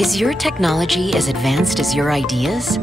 Is your technology as advanced as your ideas?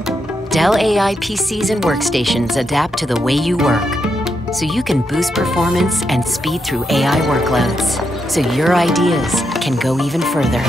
Dell AI PCs and workstations adapt to the way you work, so you can boost performance and speed through AI workloads, so your ideas can go even further.